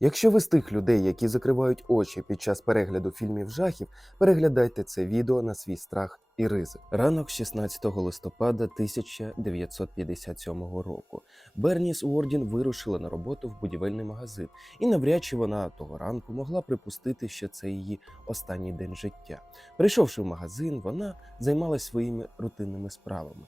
Якщо ви з тих людей, які закривають очі під час перегляду фільмів жахів, переглядайте це відео на свій страх і ризик. Ранок 16 листопада 1957 року. Берніс Уордін вирушила на роботу в будівельний магазин, і навряд чи вона того ранку могла припустити, що це її останній день життя. Прийшовши в магазин, вона займалась своїми рутинними справами,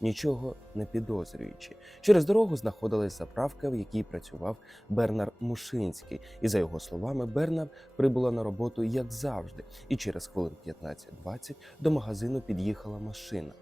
нічого не підозрюючи. Через дорогу знаходилась заправка, в якій працював Бернар Мушинський. І за його словами, Бернар прибула на роботу як завжди, і через хвилин 15-20 до магазину під'їхала машина.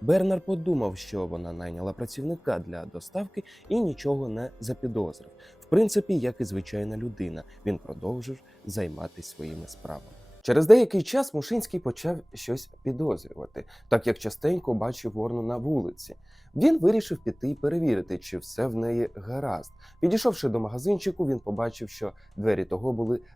Бернар подумав, що вона найняла працівника для доставки і нічого не запідозрив. В принципі, як і звичайна людина, він продовжив займатися своїми справами. Через деякий час Мушинський почав щось підозрювати, так як частенько бачив Ворну на вулиці. Він вирішив піти і перевірити, чи все в неї гаразд. Підійшовши до магазинчику, він побачив, що двері того були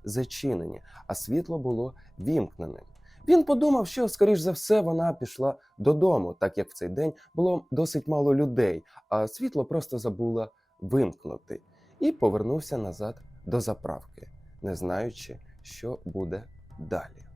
зачинені, а світло було вімкненим. Він подумав, що, скоріш за все, вона пішла додому, так як в цей день було досить мало людей, а світло просто забула вимкнути, і повернувся назад до заправки, не знаючи, що буде далі.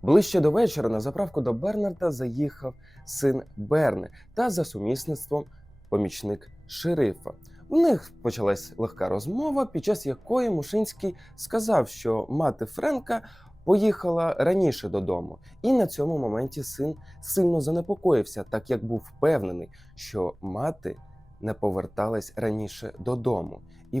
Ближче до вечора на заправку до Бернарда заїхав син Берни та за сумісництвом помічник шерифа. У них почалась легка розмова, під час якої Мушинський сказав, що мати Френка поїхала раніше додому, і на цьому моменті син сильно занепокоївся, так як був впевнений, що мати не поверталась раніше додому, і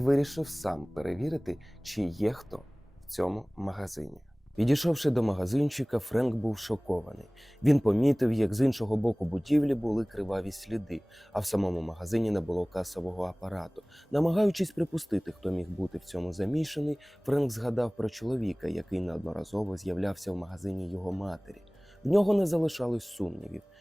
вирішив сам перевірити, чи є хто в цьому магазині. Підійшовши до магазинчика, Френк був шокований. Він помітив, як з іншого боку будівлі були криваві сліди, а в самому магазині не було касового апарату. Намагаючись припустити, хто міг бути в цьому замішаний, Френк згадав про чоловіка, який неодноразово з'являвся в магазині його матері. В нього не залишалось сумнівів,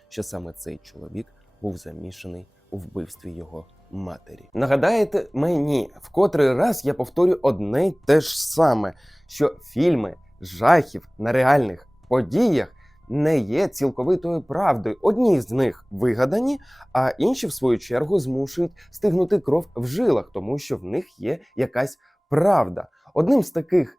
що саме цей чоловік був замішаний у вбивстві його матері. Нагадаєте мені, в котрий раз я повторю одне й те ж саме, що фільми жахів на реальних подіях не є цілковитою правдою. Одні з них вигадані, а інші, в свою чергу, змушують стигнути кров в жилах, тому що в них є якась правда. Одним з таких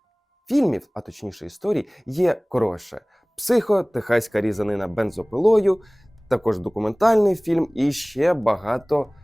фільмів, а точніше історій, є коротше психо, техаська різанина бензопилою, також документальний фільм і ще багато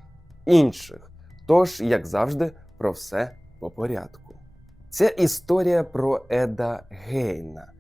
інших. Тож, як завжди, про все по порядку. Це історія про Еда Гейна,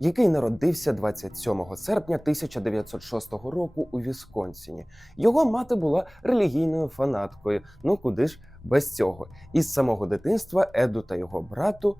який народився 27 серпня 1906 року у Вісконсіні. Його мати була релігійною фанаткою. Ну куди ж без цього? Із самого дитинства Еду та його брату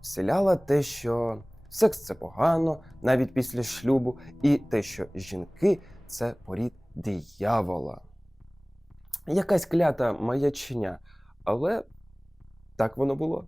вселяла те, що секс це погано, навіть після шлюбу, і те, що жінки це порід диявола. Якась клята маячня, але так воно було.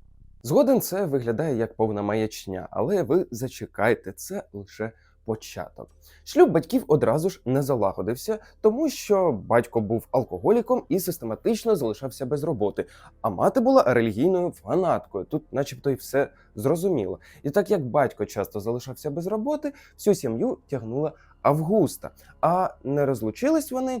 Згоден це виглядає як повна маячня, але ви зачекайте, це лише початок. Шлюб батьків одразу ж не залагодився, тому що батько був алкоголіком і систематично залишався без роботи, а мати була релігійною фанаткою. Тут, начебто, і все зрозуміло. І так як батько часто залишався без роботи, всю сім'ю тягнула Августа, а не розлучились вони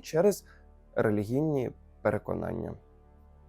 через релігійні переконання.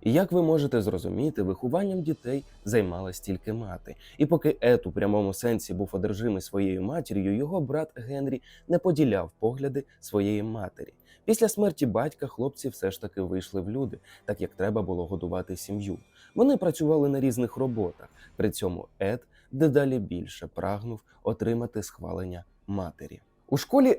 Як ви можете зрозуміти, вихованням дітей займалась тільки мати. І поки Ет у прямому сенсі був одержимий своєю матір'ю, його брат Генрі не поділяв погляди своєї матері. Після смерті батька хлопці все ж таки вийшли в люди, так як треба було годувати сім'ю. Вони працювали на різних роботах. При цьому Ед дедалі більше прагнув отримати схвалення матері. У школі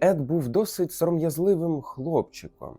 Ед був досить сором'язливим хлопчиком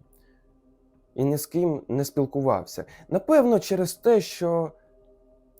і ні з ким не спілкувався. Напевно, через те, що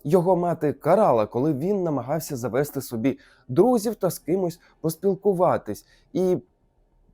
його мати карала, коли він намагався завести собі друзів та з кимось поспілкуватись. І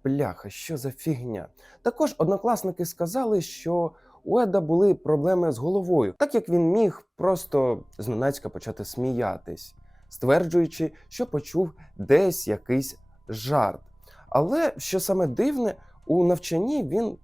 бляха, що за фігня. Також однокласники сказали, що у Еда були проблеми з головою, так як він міг просто зненацька почати сміятись, стверджуючи, що почув десь якийсь жарт. Але що саме дивне, у навчанні він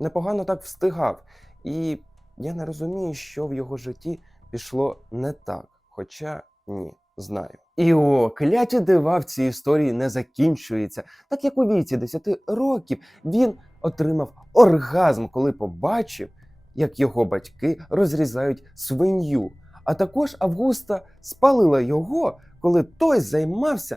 непогано так встигав. І я не розумію, що в його житті пішло не так. Хоча ні, знаю. І о, кляті дива в цій історії не закінчується. Так як у віці 10 років він отримав оргазм, коли побачив, як його батьки розрізають свинью. А також Августа спалила його, коли той займався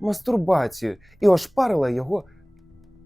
мастурбацією і ошпарила його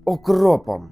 окропом.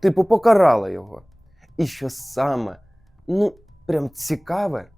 Типу, покарала його. І що саме, ну, прям цікаве,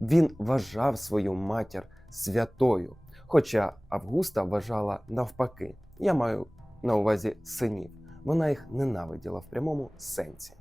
він вважав свою матір святою. Хоча Августа вважала навпаки. Я маю на увазі синів. Вона їх ненавиділа в прямому сенсі.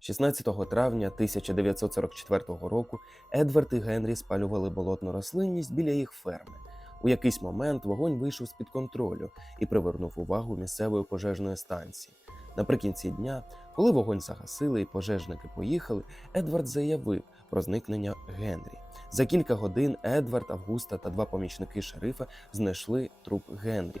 16 травня 1944 року Едвард і Генрі спалювали болотну рослинність біля їх ферми. У якийсь момент вогонь вийшов з-під контролю і привернув увагу місцевої пожежної станції. Наприкінці дня, коли вогонь загасили і пожежники поїхали, Едвард заявив про зникнення Генрі. За кілька годин Едвард, Августа та два помічники шерифа знайшли труп Генрі,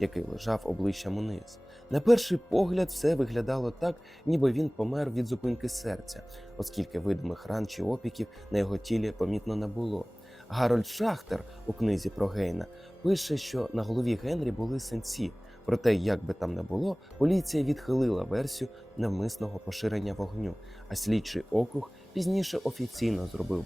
який лежав обличчям униз. На перший погляд, все виглядало так, ніби він помер від зупинки серця, оскільки видимих ран чи опіків на його тілі помітно не було. Гарольд Шахтер у книзі про Гейна пише, що на голові Генрі були синці. Проте, як би там не було, поліція відхилила версію навмисного поширення вогню, а слідчий округ пізніше офіційно зробив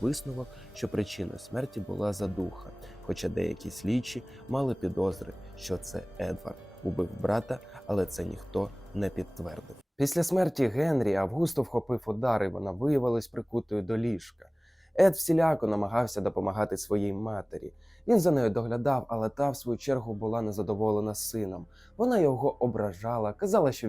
висновок, що причиною смерті була задуха. Хоча деякі слідчі мали підозри, що це Едвард убив брата, але це ніхто не підтвердив. Після смерті Генрі Августо вхопив удар, і вона виявилась прикутою до ліжка. Ед всіляко намагався допомагати своїй матері. Він за нею доглядав, але та, в свою чергу, була незадоволена сином. Вона його ображала, казала, що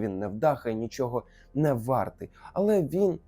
він невдаха і нічого не вартий, але він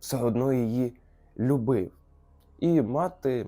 все одно її любив. І мати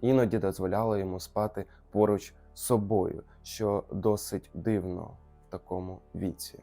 іноді дозволяла йому спати поруч з собою, що досить дивно в такому віці.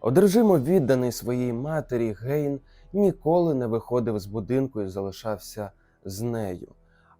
Одержимо відданий своїй матері Гейн ніколи не виходив з будинку і залишався з нею.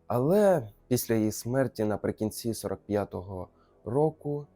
Але після її смерті наприкінці 45-го року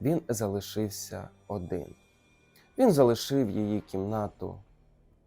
він залишився один. Він залишив її кімнату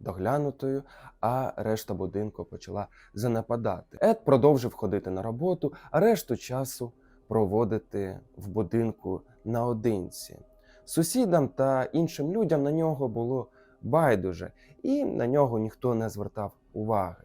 доглянутою, а решта будинку почала занепадати. Ед продовжив ходити на роботу, а решту часу проводити в будинку наодинці. Сусідам та іншим людям на нього було байдуже, і на нього ніхто не звертав уваги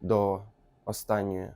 до останньої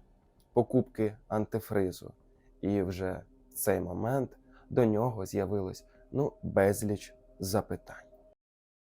покупки антифризу. І вже в цей момент до нього з'явилось ну безліч запитань.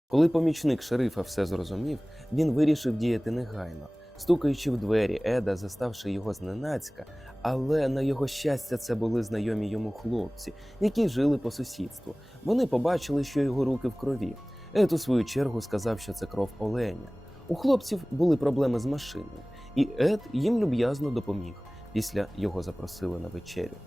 Коли помічник шерифа все зрозумів, він вирішив діяти негайно. Стукаючи в двері Еда, заставши його зненацька, але на його щастя, це були знайомі йому хлопці, які жили по сусідству. Вони побачили, що його руки в крові. Ед у свою чергу сказав, що це кров оленя. У хлопців були проблеми з машиною, і Ед їм люб'язно допоміг. Після його запросили на вечерю.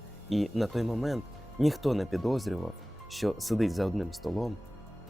І на той момент ніхто не підозрював, що сидить за одним столом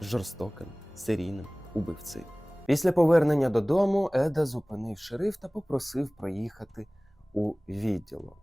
жорстоким серійним убивцею. Після повернення додому Еда зупинив шериф та попросив проїхати у відділок.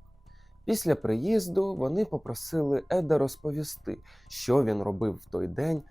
Після приїзду вони попросили Еда розповісти, що він робив в той день,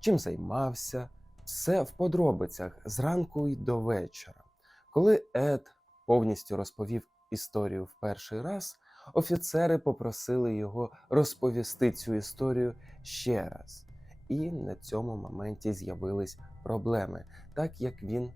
чим займався, все в подробицях зранку й до вечора. Коли Ед повністю розповів історію в перший раз, офіцери попросили його розповісти цю історію ще раз. І на цьому моменті з'явились проблеми, так як він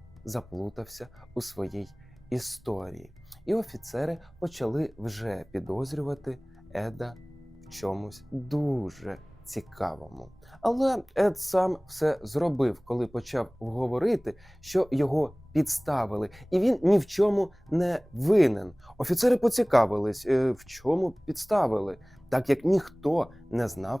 заплутався у своїй історії. І офіцери почали вже підозрювати Еда в чомусь дуже цікавому. Але Ед сам все зробив, коли почав говорити, що його підставили, і він ні в чому не винен. Офіцери поцікавились, е, в чому підставили, так як ніхто не знав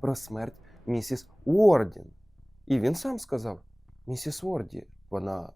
про смерть місіс Уордін. І він сам сказав: місіс Уорді, вона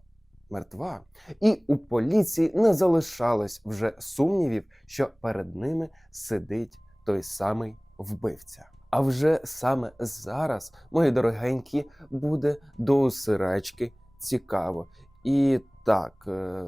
мертва. І у поліції не залишалось вже сумнівів, що перед ними сидить той самий вбивця. А вже саме зараз, мої дорогенькі, буде до усирачки цікаво. І так, е,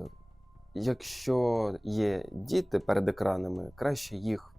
якщо є діти перед екранами, краще їх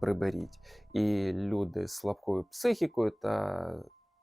приберіть. І люди з слабкою психікою та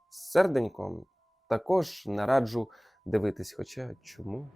серденьком також не раджу дивитись. Хоча чому?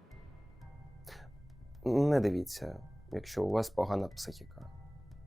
Не дивіться, якщо у вас погана психіка.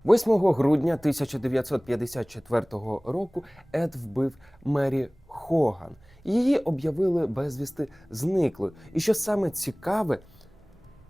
8 грудня 1954 року Ед вбив Мері Хоган. Її об'явили безвісти зниклою. І що саме цікаве,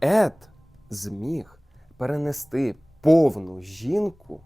Ед зміг перенести повну жінку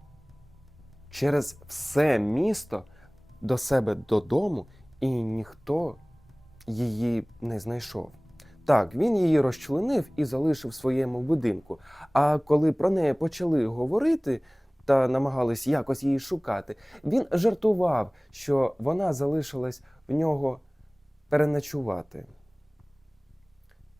через все місто до себе додому, і ніхто її не знайшов. Так, він її розчленив і залишив в своєму будинку. А коли про неї почали говорити та намагались якось її шукати, він жартував, що вона залишилась в нього переночувати.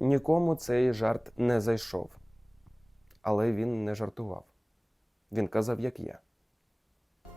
Нікому цей жарт не зайшов. Але він не жартував. Він казав, як є.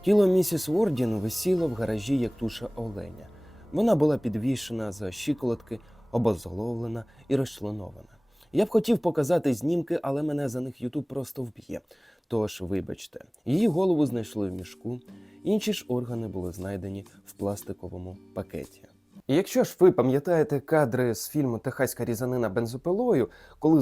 Тіло місіс Вордін висіло в гаражі, як туша оленя. Вона була підвішена за щиколотки, обезголовлена і розчленована. Я б хотів показати знімки, але мене за них Ютуб просто вб'є. Тож, вибачте, її голову знайшли в мішку, інші ж органи були знайдені в пластиковому пакеті. І якщо ж ви пам'ятаєте кадри з фільму Техаська різанина бензопилою, коли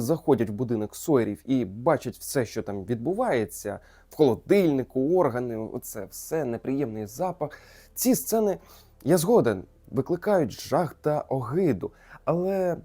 заходять в будинок Сойерів і бачать все, що там відбувається, в холодильнику, органи, оце все неприємний запах. Ці сцени, я згоден, викликають жах та огиду, але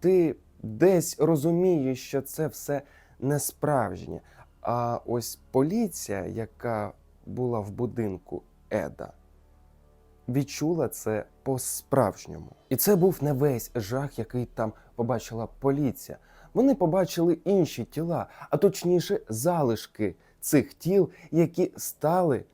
ти десь розумієш, що це все не справжнє. А ось поліція, яка була в будинку Еда, відчула це по-справжньому. І це був не весь жах, який там побачила поліція. Вони побачили інші тіла, а точніше, залишки цих тіл, які стали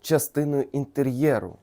частиною інтер'єру.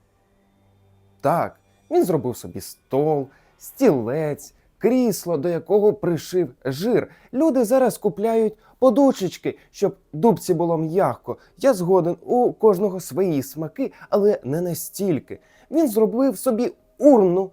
Так, він зробив собі стол, стілець, крісло, до якого пришив жир. Люди зараз купляють подушечки, щоб дубці було м'яко. Я згоден, у кожного свої смаки, але не настільки. Він зробив собі урну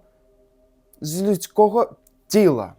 з людського тіла.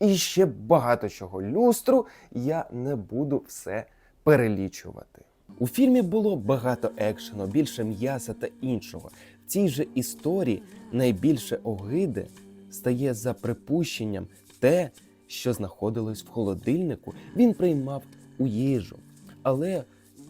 І ще багато чого. Люстру я не буду все перелічувати. У фільмі було багато екшену, більше м'яса та іншого. Цій же історії найбільше огиди стає за припущенням те, що знаходилось в холодильнику, він приймав у їжу. Але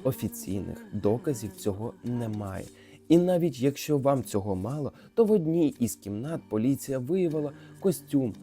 офіційних доказів цього немає. І навіть якщо вам цього мало, то в одній із кімнат поліція виявила костюм,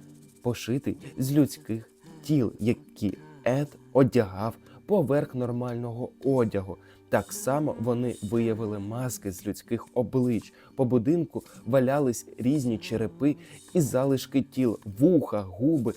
пошитий з людських тіл, які Ед одягав поверх нормального одягу. Так само вони виявили маски з людських облич. По будинку валялись різні черепи і залишки тіл, вуха, губи,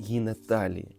гінеталії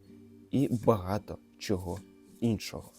і багато чого іншого.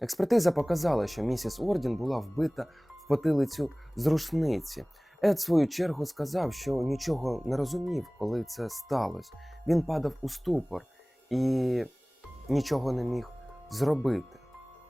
Експертиза показала, що місіс Ордін була вбита в потилицю з рушниці. Ед, свою чергу, сказав, що нічого не розумів, коли це сталося. Він падав у ступор і нічого не міг зробити.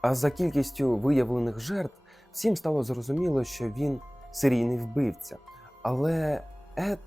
А за кількістю виявлених жертв всім стало зрозуміло, що він серійний вбивця. Але Ед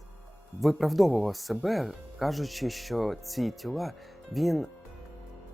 виправдовував себе, кажучи, що ці тіла він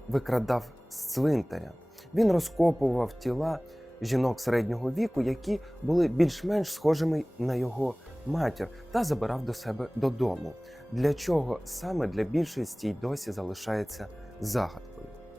викрадав з цвинтаря. Він розкопував тіла жінок середнього віку, які були більш-менш схожими на його матір, та забирав до себе додому. Для чого саме для більшості й досі залишається загадкою.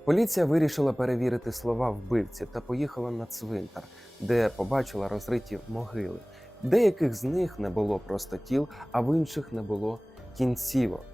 Поліція вирішила перевірити слова вбивці та поїхала на цвинтар, де побачила розриті могили. Деяких з них не було просто тіл, а в інших не було кінцівок.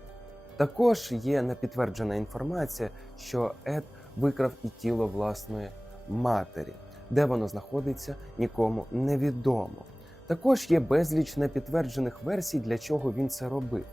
Також є непідтверджена інформація, що Ед викрав і тіло власної матері, де воно знаходиться, нікому невідомо. Також є безліч непідтверджених версій, для чого він це робив.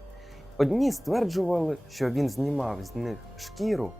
Одні стверджували, що він знімав з них шкіру,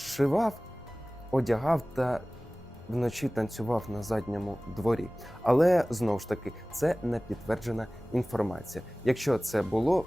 зшивав, одягав та вночі танцював на задньому дворі. Але знову ж таки, це не підтверджена інформація. Якщо це було,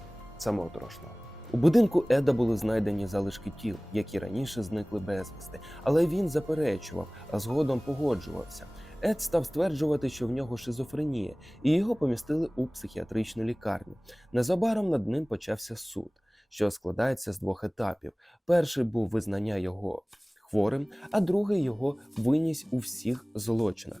це моторошно. У будинку Еда були знайдені залишки тіл, які раніше зникли безвісти, але він заперечував, а згодом погоджувався. Ед став стверджувати, що в нього шизофренія, і його помістили у психіатричну лікарню. Незабаром над ним почався суд, що складається з двох етапів. Перший був визнання його хворим, а другий його винність у всіх злочинах.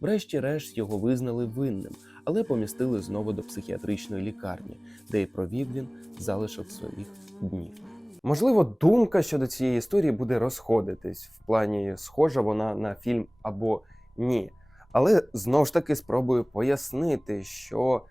Врешті-решт його визнали винним, але помістили знову до психіатричної лікарні, де й провів він залишок своїх днів. Можливо, думка щодо цієї історії буде розходитись в плані схожа вона на фільм або ні. Але знову ж таки спробую пояснити, що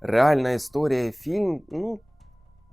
реальна історія і фільм, ну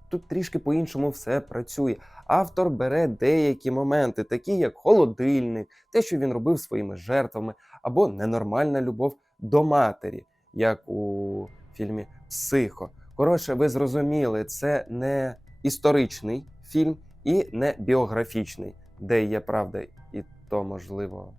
тут трішки по-іншому все працює. автор бере деякі моменти, такі як холодильник, те, що він робив своїми жертвами, або ненормальна любов до матері, як у фільмі Психо. Коротше, ви зрозуміли, це не історичний фільм і не біографічний, де є правда, і то, можливо,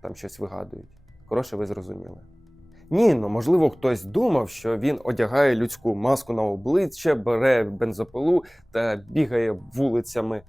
там щось вигадують. Коротше, ви зрозуміли. Ні, ну можливо, хтось думав, що він одягає людську маску на обличчя, бере бензопилу та бігає вулицями,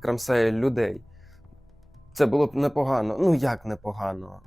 крамсає людей. Це було б непогано. Ну як непогано?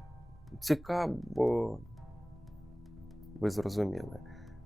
Цікаво, ви зрозуміли.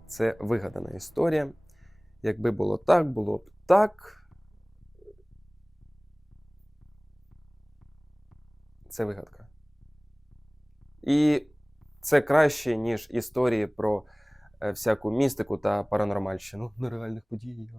Це вигадана історія. Якби було так, було б так. Це вигадка. І це краще, ніж історії про е, всяку містику та паранормальщину на реальних подіях.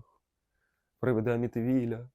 Приведе Мітивіля.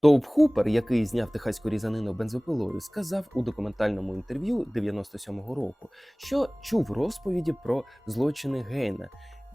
Тоуп Хупер, який зняв техаську різанину бензопилою, сказав у документальному інтерв'ю 97-го року, що чув розповіді про злочини Гейна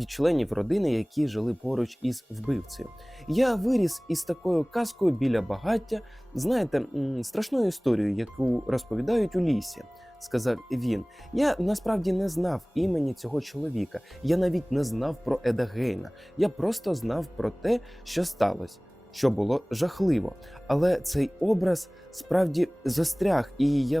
членів родини, які жили поруч із вбивцею. Я виріс із такою казкою біля багаття, знаєте, страшною історією, яку розповідають у лісі. Сказав він. Я насправді не знав імені цього чоловіка. Я навіть не знав про Еда Гейна. Я просто знав про те, що сталося, що було жахливо. Але цей образ справді застряг, і я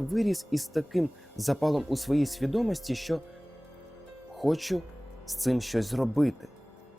виріс із таким запалом у своїй свідомості, що хочу з цим щось зробити.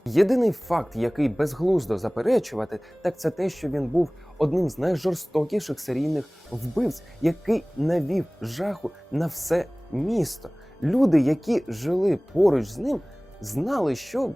Єдиний факт, який безглуздо заперечувати, так це те, що він був одним з найжорстокіших серійних вбивць, який навів жаху на все місто. Люди, які жили поруч з ним, знали, що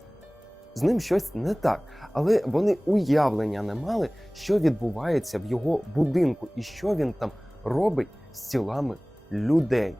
з ним щось не так, але вони уявлення не мали, що відбувається в його будинку і що він там робить з тілами людей.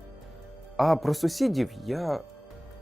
А про сусідів я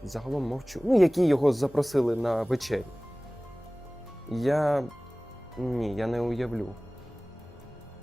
загалом мовчу. Ну, які його запросили на вечерю. Я ні, я не уявлю.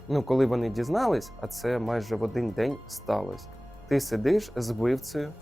Ну, коли вони дізнались, а це майже в один день сталося. Ти сидиш з вбивцею,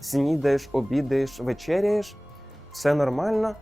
снідаєш, обідаєш, вечеряєш, все нормально,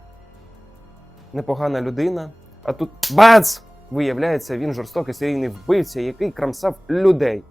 непогана людина. А тут бац! Виявляється, він жорстокий серійний вбивця, який крамсав людей.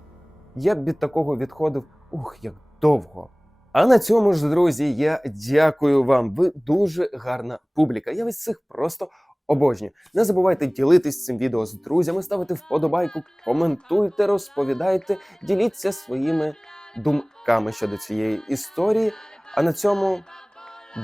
Я б від такого відходив ух, як довго. А на цьому ж, друзі, я дякую вам. Ви дуже гарна публіка. Я вас цих просто обожнюю. Не забувайте ділитись цим відео з друзями, ставити вподобайку, коментуйте, розповідайте, діліться своїми думками щодо цієї історії. А на цьому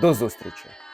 до зустрічі!